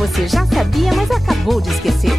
você já sabia, mas acabou de esquecer.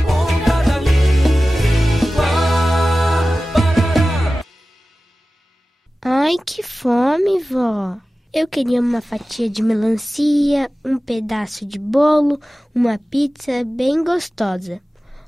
Ai, que fome, vó. Eu queria uma fatia de melancia, um pedaço de bolo, uma pizza bem gostosa.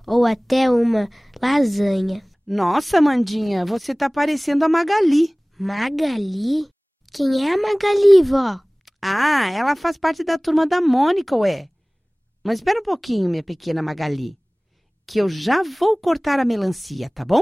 Ou até uma lasanha. Nossa, Mandinha, você tá parecendo a Magali. Magali? Quem é a Magali, vó? Ah, ela faz parte da turma da Mônica, ué. Mas espera um pouquinho, minha pequena Magali, que eu já vou cortar a melancia, tá bom?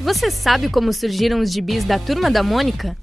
Você sabe como surgiram os gibis da Turma da Mônica?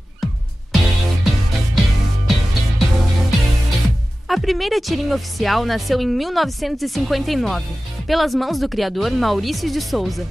A primeira tirinha oficial nasceu em 1959, pelas mãos do criador Maurício de Souza.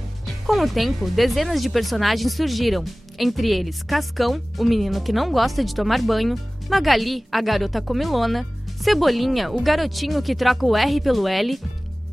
Com o tempo, dezenas de personagens surgiram, entre eles Cascão, o menino que não gosta de tomar banho, Magali, a garota comilona, Cebolinha, o garotinho que troca o R pelo L,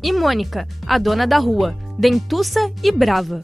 e Mônica, a dona da rua, dentuça e brava.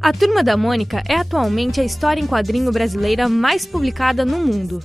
A Turma da Mônica é atualmente a história em quadrinho brasileira mais publicada no mundo.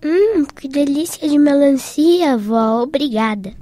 Hum, que delícia de melancia, vó. Obrigada.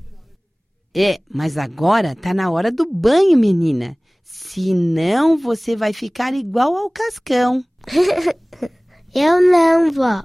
É, mas agora tá na hora do banho, menina. Senão você vai ficar igual ao cascão. Eu não, vó.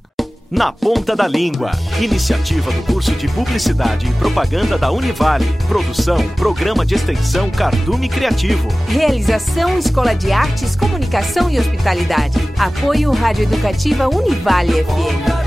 Na Ponta da Língua. Iniciativa do curso de Publicidade e Propaganda da Univale. Produção, Programa de Extensão Cardume Criativo. Realização Escola de Artes, Comunicação e Hospitalidade. Apoio Rádio Educativa Univale FM.